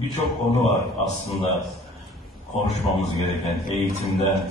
birçok konu var aslında konuşmamız gereken eğitimden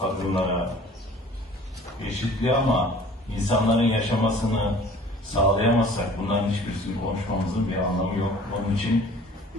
kadınlara eşitliği ama insanların yaşamasını sağlayamazsak bunların hiçbirisini konuşmamızın bir anlamı yok. Onun için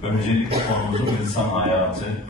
öncelikli konumuzun insan hayatı,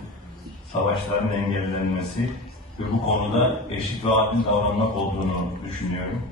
savaşların engellenmesi ve bu konuda eşit ve adil davranmak olduğunu düşünüyorum.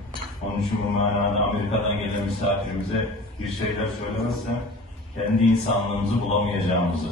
Onun için bu manada Amerika'dan gelen misafirimize bir şeyler söylemezsem kendi insanlığımızı bulamayacağımızı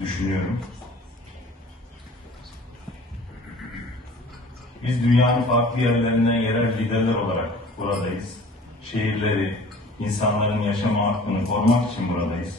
düşünüyorum. Biz dünyanın farklı yerlerinden yerel liderler olarak buradayız. Şehirleri, insanların yaşama hakkını korumak için buradayız.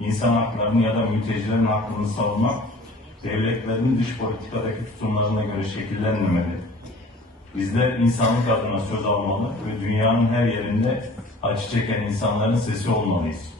İnsan haklarını ya da mültecilerin hakkını savunmak devletlerin dış politikadaki tutumlarına göre şekillenmemeli. Bizler insanlık adına söz almalı ve dünyanın her yerinde acı çeken insanların sesi olmalıyız.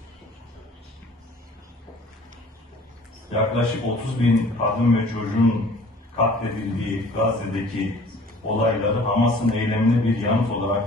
Yaklaşık 30 bin kadın ve çocuğun katledildiği Gazze'deki olayları Hamas'ın eylemine bir yanıt olarak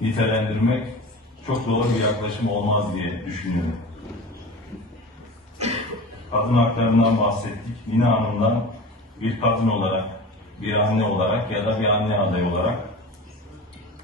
nitelendirmek çok doğru bir yaklaşım olmaz diye düşünüyorum. Kadın haklarından bahsettik. Mina Hanım'dan bir kadın olarak, bir anne olarak ya da bir anne adayı olarak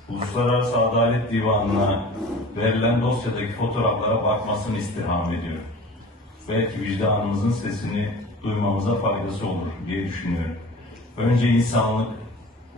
Uluslararası Adalet Divanı'na verilen dosyadaki fotoğraflara bakmasını istirham ediyorum. Belki vicdanımızın sesini duymamıza faydası olur diye düşünüyorum. Önce insanlık,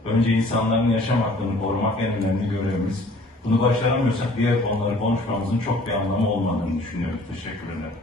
önce insanların yaşam hakkını korumak en önemli görevimiz. Bunu başaramıyorsak diğer konuları konuşmamızın çok bir anlamı olmadığını düşünüyorum. Teşekkür ederim.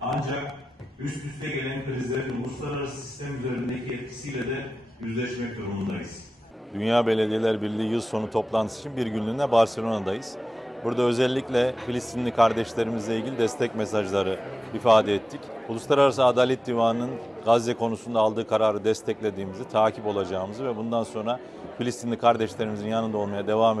Ancak üst üste gelen krizlerin uluslararası sistem üzerindeki etkisiyle de yüzleşmek durumundayız. Dünya Belediyeler Birliği yıl sonu toplantısı için bir günlüğüne Barcelona'dayız. Burada özellikle Filistinli kardeşlerimizle ilgili destek mesajları ifade ettik. Uluslararası Adalet Divanı'nın Gazze konusunda aldığı kararı desteklediğimizi, takip olacağımızı ve bundan sonra Filistinli kardeşlerimizin yanında olmaya devam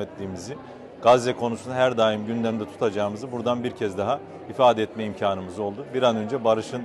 ettiğimizi, Gazze konusunu her daim gündemde tutacağımızı buradan bir kez daha ifade etme imkanımız oldu. Bir an önce barışın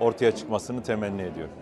ortaya çıkmasını temenni ediyorum.